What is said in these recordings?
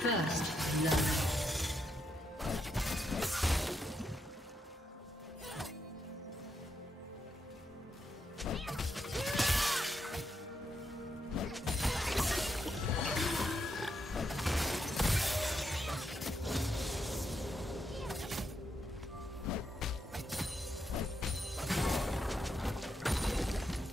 First love.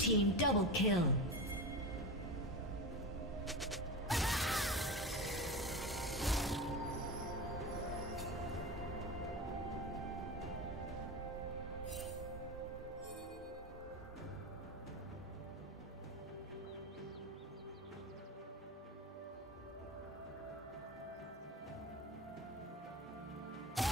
Team double kill.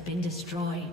been destroyed.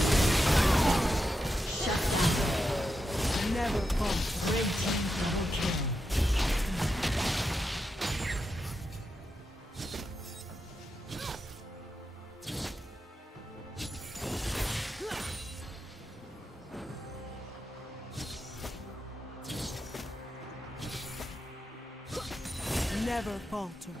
Never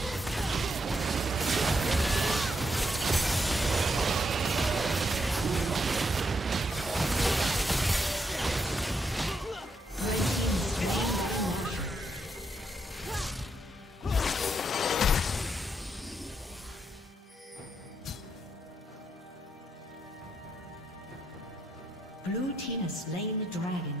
slain the dragon.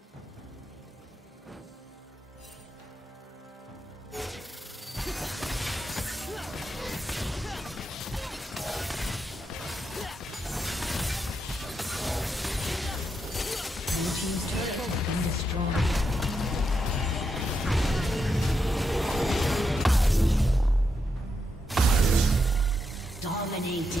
Dominating.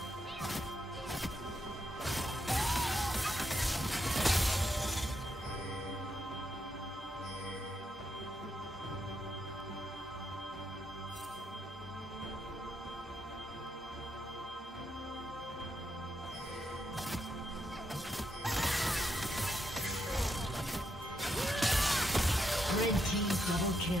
Kill.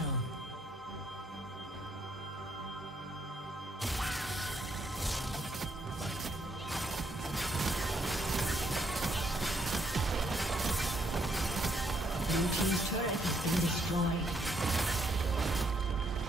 Blue team's turret has been destroyed.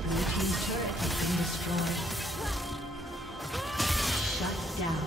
Blue team's turret has been destroyed. Shut down.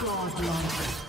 Godlike. Killing